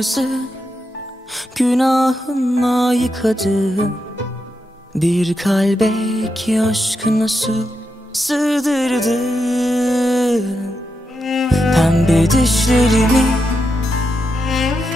aşkımızı Günahınla yıkadın Bir kalbe ki aşkına su sığdırdın Pembe düşlerimi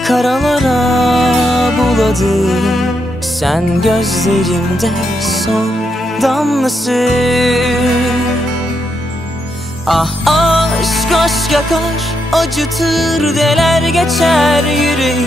karalara buladın Sen gözlerimde son damlasın Ah aşk aşk yakar Acıtır deler geçer yüreği.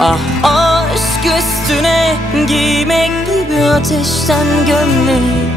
Ah aşk üstüne giymek gibi ateşten gömleği.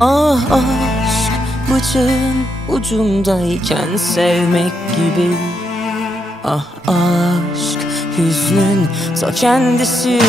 Ah aşk bıçağın ucundayken sevmek gibi. Ah aşk hüznün ta kendisi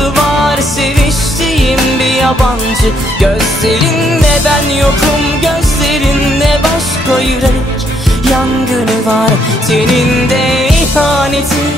Kokusu var seviştiğim bir yabancı. Gözlerinde ben yokum gözlerinde başka yürek. Yangını var senin de ihanetin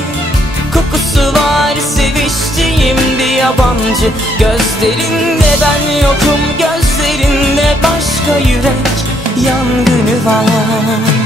Kokusu var seviştiğim bir yabancı. Gözlerinde ben yokum gözlerinde başka yürek. Yangını var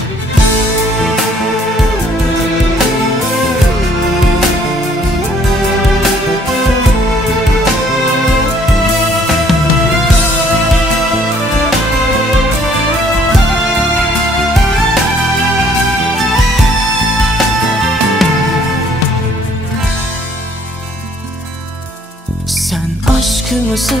Sen aşkımızı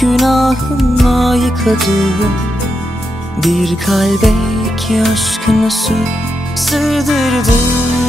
günahınla yıkadın Bir kalbe ki aşkına su sığdırdın.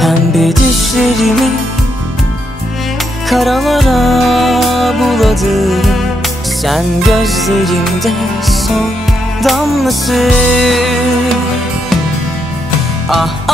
Pembe düşlerimi karalara buladın. Sen gözlerimde son damlasın Ah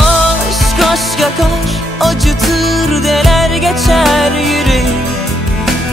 aşk yakar Acıtır deler geçer yüreği.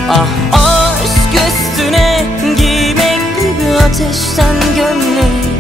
Ah aşk üstüne giymek gibi ateşten gömleği.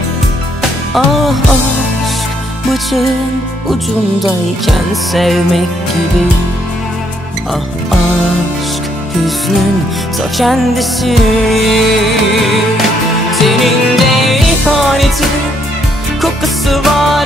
Ah aşk bıçağın ucundayken sevmek gibi. Ah aşk hüznün ta kendisi. Senin de ihanetin Kokusu var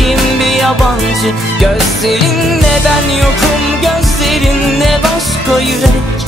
seviştiğim bir yabancı. Gözlerinde ben yokum gözlerinde başka yürek.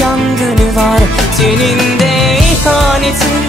Yangını var senin de ihanetin.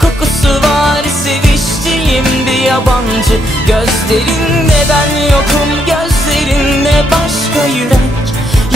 Kokusu var seviştiğim bir yabancı. Gözlerinde ben yokum gözlerinde başka yürek.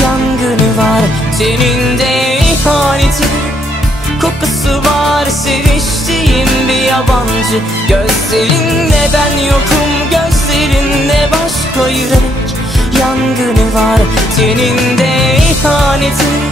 Yangını var senin de ihanetin. Kokusu var seviştiğim bir yabancı. Gözlerinde ben yokum başka yürek Yangını var teninde ihanetin.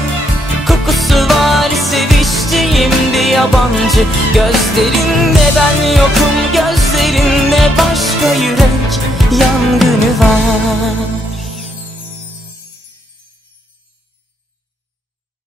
Kokusu var seviştiğim bir yabancı. Gözlerinde ben yokum gözlerinde başka